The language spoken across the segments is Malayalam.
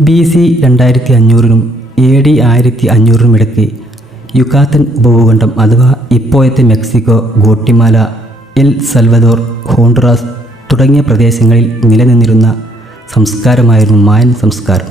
ബി സി രണ്ടായിരത്തി അഞ്ഞൂറിനും എ ഡി ആയിരത്തി അഞ്ഞൂറിനും ഇടയ്ക്ക് യുക്കാത്തൻ ഉപഭൂഖണ്ഡം അഥവാ ഇപ്പോഴത്തെ Mexico Guatemala El Salvador Honduras തുടങ്ങിയ പ്രദേശങ്ങളിൽ നിലനിന്നിരുന്ന സംസ്കാരമായിരുന്നു മായൻ സംസ്കാരം.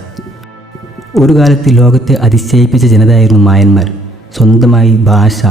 ഒരു കാലത്ത് ലോകത്തെ അതിശയിപ്പിച്ച ജനതയായിരുന്നു മായന്മാർ. സ്വന്തമായി ഭാഷ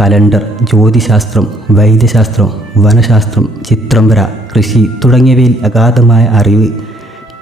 കലണ്ടർ ജ്യോതിശാസ്ത്രം വൈദ്യശാസ്ത്രം വനശാസ്ത്രം ചിത്രം വര കൃഷി തുടങ്ങിയവയിൽ അഗാധമായ അറിവ്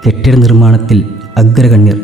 കെട്ടിട നിർമ്മാണത്തിൽ അഗ്രഗണ്യർ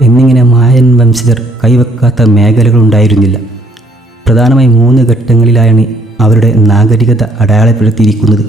എന്നിങ്ങനെ മായൻ വംശജർ കൈവെക്കാത്ത മേഖലകളുണ്ടായിരുന്നില്ല പ്രധാനമായും മൂന്ന് ഘട്ടങ്ങളിലായാണ് അവരുടെ നാഗരികത അടയാളപ്പെടുത്തിയിരിക്കുന്നത്.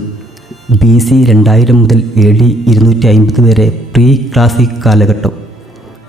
ബി സി രണ്ടായിരം മുതൽ എ ഡി ഇരുന്നൂറ്റി അമ്പത് വരെ പ്രീ ക്ലാസിക് കാലഘട്ടം.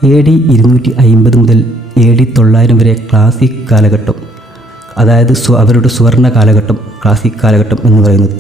എ ഡി ഇരുന്നൂറ്റി അമ്പത് മുതൽ എ ഡി തൊള്ളായിരം വരെ ക്ലാസിക് കാലഘട്ടം. അതായത് സ്വ അവരുടെ സുവർണ കാലഘട്ടം ക്ലാസിക് കാലഘട്ടം എന്ന് പറയുന്നത്.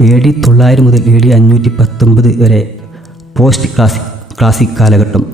എ ഡി തൊള്ളായിരം മുതൽ എ ഡി അഞ്ഞൂറ്റി പത്തൊമ്പത് വരെ പോസ്റ്റ് ക്ലാസിക് ക്ലാസിക് കാലഘട്ടം.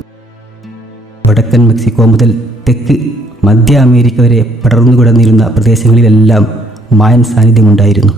വടക്കൻ മെക്സിക്കോ മുതൽ തെക്ക് മധ്യ അമേരിക്ക വരെ പടർന്നു കിടന്നിരുന്ന പ്രദേശങ്ങളിലെല്ലാം മായൻ സാന്നിധ്യമുണ്ടായിരുന്നു.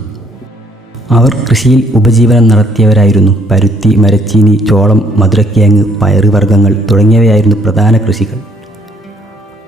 അവർ കൃഷിയിൽ ഉപജീവനം നടത്തിയവരായിരുന്നു. പരുത്തി മരച്ചീനി ചോളം മധുരക്കിഴങ്ങ് പയറുവർഗങ്ങൾ തുടങ്ങിയവയായിരുന്നു പ്രധാന കൃഷികൾ.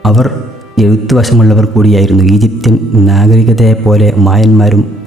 അവർ എഴുത്തുവശമുള്ളവർ കൂടിയായിരുന്നു. ഈജിപ്ത്യൻ നാഗരികതയെപ്പോലെ മായന്മാരും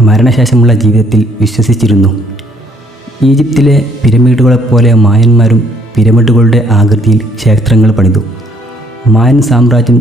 മരണശേഷമുള്ള ജീവിതത്തിൽ വിശ്വസിച്ചിരുന്നു. ഈജിപ്തിലെ പിരമിഡുകളെപ്പോലെ മായന്മാരും പിരമിഡുകളുടെ ആകൃതിയിൽ ക്ഷേത്രങ്ങൾ പണിതു. മായൻ സാമ്രാജ്യം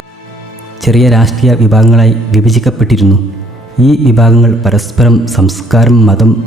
ചെറിയ രാഷ്ട്രീയ വിഭാഗങ്ങളായി വിഭജിക്കപ്പെട്ടിരുന്നു. ഈ വിഭാഗങ്ങൾ പരസ്പരം സംസ്കാരം മതം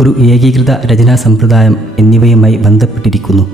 ഒരു ഏകീകൃത രചനാ സമ്പ്രദായം എന്നിവയുമായി ബന്ധപ്പെട്ടിരിക്കുന്നു.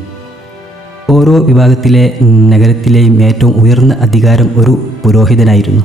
ഓരോ വിഭാഗത്തിലെ നഗരത്തിലെയും ഏറ്റവും ഉയർന്ന അധികാരം ഒരു പുരോഹിതനായിരുന്നു.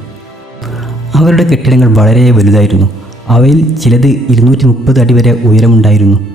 അവരുടെ കെട്ടിടങ്ങൾ വളരെ വലുതായിരുന്നു. അവയിൽ ചിലത് ഇരുന്നൂറ്റി മുപ്പത് അടി വരെ ഉയരമുണ്ടായിരുന്നു.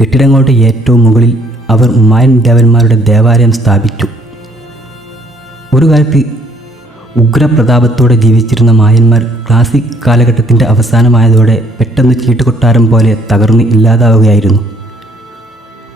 കെട്ടിടങ്ങളുടെ ഏറ്റവും മുകളിൽ അവർ മായൻ ദേവന്മാരുടെ ദേവാലയം സ്ഥാപിച്ചു. ഒരു കാലത്ത് ഉഗ്രപ്രതാപത്തോടെ ജീവിച്ചിരുന്ന മായന്മാർ ക്ലാസിക് കാലഘട്ടത്തിന്റെ അവസാനമായതോടെ പെട്ടെന്ന് ചീട്ടുകൊട്ടാരം പോലെ തകർന്ന് ഇല്ലാതാവുകയായിരുന്നു.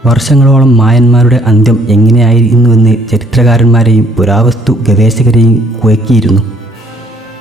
വർഷങ്ങളോളം മായന്മാരുടെ അന്ത്യം എങ്ങനെയായിരുന്നുവെന്ന് ചരിത്രകാരന്മാരെയും പുരാവസ്തു ഗവേഷകരെയും കുഴക്കിയിരുന്നു.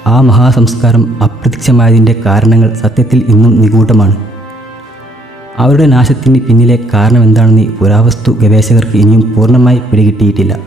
ആ മഹാസംസ്കാരം അപ്രത്യക്ഷമായതിന്റെ കാരണങ്ങൾ സത്യത്തിൽ ഇന്നും നിഗൂഢമാണ്. അവരുടെ നാശത്തിന് പിന്നിലെ കാരണം എന്താണെന്ന് പുരാവസ്തു ഗവേഷകർക്ക് ഇനിയും പൂർണമായി പിടികിട്ടിയിട്ടില്ല.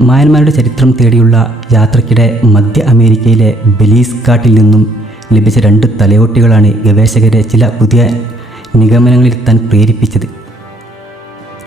മായന്മാരുടെ ചരിത്രം തേടിയുള്ള യാത്രക്കിടെ മധ്യ അമേരിക്കയിലെ ബലീസ് കാട്ടിൽ നിന്നും ലഭിച്ച രണ്ട് തലയോട്ടികളാണ് ഗവേഷകരെ ചില പുതിയ നിഗമനങ്ങളിൽ താൻ പ്രേരിപ്പിച്ചത്.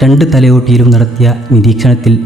രണ്ട് തലയോട്ടിയിലും നടത്തിയ നിരീക്ഷണത്തിൽ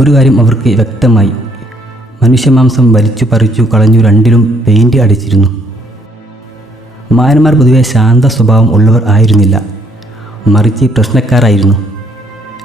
ഒരു കാര്യം അവർക്ക് വ്യക്തമായി. മനുഷ്യമാംസം വലിച്ചു പറിച്ചു കളഞ്ഞു രണ്ടിലും പെയിന്റ് അടിച്ചിരുന്നു. മായന്മാർ പൊതുവെ ശാന്ത സ്വഭാവം ഉള്ളവർ ആയിരുന്നില്ല. മറിച്ച് പ്രശ്നക്കാരായിരുന്നു.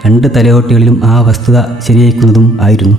രണ്ട് തലയോട്ടികളിലും ആ വസ്തുത ശരിയാക്കുന്നതും ആയിരുന്നു.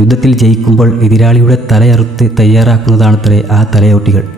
യുദ്ധത്തിൽ ജയിക്കുമ്പോൾ എതിരാളിയുടെ തലയറുത്ത് തയ്യാറാക്കുന്നതാണത്രേ ആ തലയോട്ടികൾ.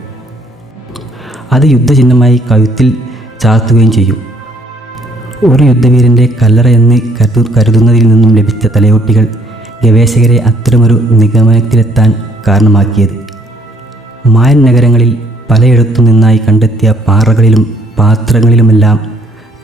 അത് യുദ്ധചിഹ്നമായി കഴുത്തിൽ ചാർത്തുകയും ചെയ്യും. ഒരു യുദ്ധവീരന്റെ കല്ലറ എന്ന് കരുതു കരുതുന്നതിൽ നിന്നും ലഭിച്ച തലയോട്ടികൾ ഗവേഷകരെ അത്തരമൊരു നിഗമനത്തിലെത്താൻ കാരണമാക്കിയത്. മായൻ നഗരങ്ങളിൽ പലയിടത്തു നിന്നായി കണ്ടെത്തിയ പാറകളിലും പാത്രങ്ങളിലുമെല്ലാം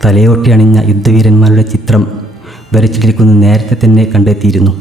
തലയോട്ടി അണിഞ്ഞ യുദ്ധവീരന്മാരുടെ ചിത്രം വരച്ചിട്ടിരിക്കുന്നത് നേരത്തെ തന്നെ കണ്ടെത്തിയിരുന്നു.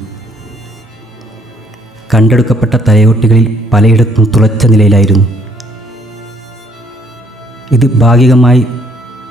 കണ്ടെടുക്കപ്പെട്ട തലയോട്ടികളിൽ പലയിടത്തും തുളച്ച നിലയിലായിരുന്നു. ഇത് ഭാഗികമായി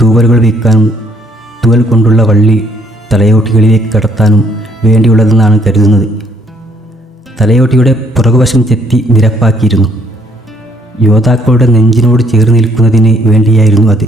തൂവലുകൾ വയ്ക്കാനും തൂവൽ കൊണ്ടുള്ള വള്ളി തലയോട്ടികളിലേക്ക് കടത്താനും വേണ്ടിയുള്ളതെന്നാണ് കരുതുന്നത്. തലയോട്ടിയുടെ പുറകുവശം ചെത്തി നിരപ്പാക്കിയിരുന്നു. യോദ്ധാക്കളുടെ നെഞ്ചിനോട് ചേർന്ന് നിൽക്കുന്നതിന് വേണ്ടിയായിരുന്നു അത്.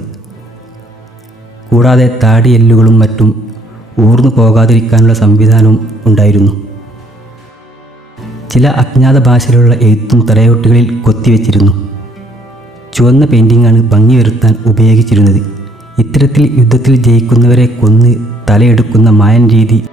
കൂടാതെ താടിയെല്ലുകളും മറ്റും ഊർന്നു പോകാതിരിക്കാനുള്ള സംവിധാനവും ഉണ്ടായിരുന്നു. ചില അജ്ഞാത ഭാഷയിലുള്ള എഴുത്തും തലയോട്ടുകളിൽ കൊത്തിവെച്ചിരുന്നു. ചുവന്ന പെയിന്റിങ്ങാണ് ഭംഗി വരുത്താൻ ഉപയോഗിച്ചിരുന്നത്. ഇത്തരത്തിൽ യുദ്ധത്തിൽ ജയിക്കുന്നവരെ കൊന്ന് തലയെടുക്കുന്ന മായൻ രീതി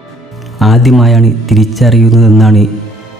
ആദ്യമായാണ് തിരിച്ചറിയുന്നതെന്നാണ്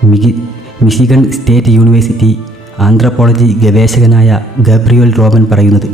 മിഗി മിഷിഗൺ സ്റ്റേറ്റ് യൂണിവേഴ്സിറ്റി ആന്ത്രപ്പോളജി ഗവേഷകനായ ഗബ്രിയോൽ റോബൻ പറയുന്നത്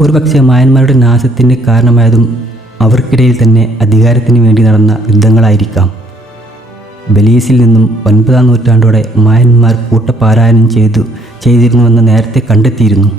ഒരുപക്ഷെ മായന്മാരുടെ നാശത്തിന് കാരണമായതും അവർക്കിടയിൽ തന്നെ അധികാരത്തിന് വേണ്ടി നടന്ന യുദ്ധങ്ങളായിരിക്കാം. ബലീസിൽ നിന്നും ഒൻപതാം നൂറ്റാണ്ടോടെ മായന്മാർ കൂട്ടപാരായണം ചെയ്തു ചെയ്തിരുന്നുവെന്ന് നേരത്തെ കണ്ടെത്തിയിരുന്നു.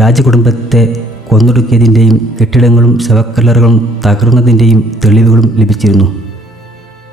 രാജകുടുംബത്തെ കൊന്നൊടുക്കിയതിന്റെയും കെട്ടിടങ്ങളും ശവക്കല്ലറുകളും തകർന്നതിന്റെയും തെളിവുകളും ലഭിച്ചിരുന്നു.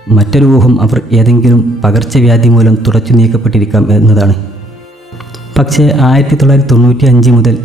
മറ്റൊരു ഊഹം അവർ ഏതെങ്കിലും പകർച്ചവ്യാധി മൂലം തുടച്ചു നീക്കപ്പെട്ടിരിക്കാം എന്നതാണ്. പക്ഷേ ആയിരത്തി തൊള്ളായിരത്തി തൊണ്ണൂറ്റി അഞ്ച് മുതൽ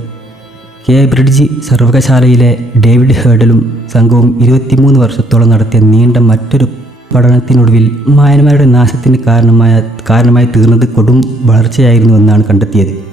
കേബ്രിഡ്ജ് സർവകലാശാലയിലെ ഡേവിഡ് ഹേർഡലും സംഘവും ഇരുപത്തിമൂന്ന് വർഷത്തോളം നടത്തിയ നീണ്ട മറ്റൊരു പഠനത്തിനൊടുവിൽ മായന്മാരുടെ നാശത്തിന് കാരണമായ കാരണമായി തീർന്നത് കൊടും വളർച്ചയായിരുന്നുവെന്നാണ് കണ്ടെത്തിയത്.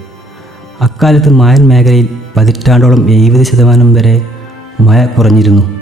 അക്കാലത്ത് മായൻ മേഖലയിൽ പതിറ്റാണ്ടോളം എഴുപത് ശതമാനം വരെ മഴ കുറഞ്ഞിരുന്നു.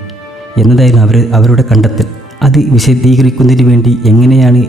എന്നതായിരുന്നു അവർ അവരുടെ കണ്ടെത്തൽ. അത് വിശദീകരിക്കുന്നതിന് വേണ്ടി എങ്ങനെയാണ്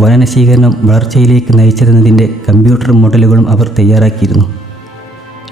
വനനശീകരണം വളർച്ചയിലേക്ക് നയിച്ചതെന്നതിന്റെ കമ്പ്യൂട്ടർ മോഡലുകളും അവർ തയ്യാറാക്കിയിരുന്നു.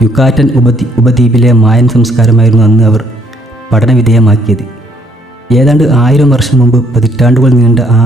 യുക്കാറ്റൻ ഉപദ്വീ ഉപദ്വീപിലെ മായൻ സംസ്കാരമായിരുന്നു അന്ന് അവർ പഠനവിധേയമാക്കിയത്. ഏതാണ്ട് ആയിരം വർഷം മുമ്പ് പതിറ്റാണ്ടുകൾ നീണ്ട ആ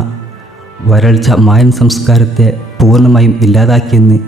വരൾച്ച മായൻ സംസ്കാരത്തെ പൂർണമായും ഇല്ലാതാക്കിയെന്ന്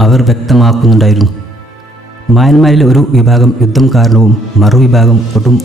അവർ വ്യക്തമാക്കുന്നുണ്ടായിരുന്നു. മായന്മാരിലെ ഒരു വിഭാഗം യുദ്ധം കാരണവും മറുവിഭാഗം കൊടും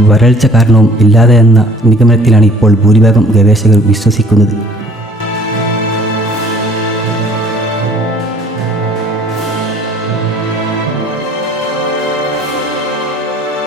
വരൾച്ച കാരണവും ഇല്ലാതെ എന്ന നിഗമനത്തിലാണ് ഇപ്പോൾ ഭൂരിഭാഗം ഗവേഷകർ വിശ്വസിക്കുന്നത്.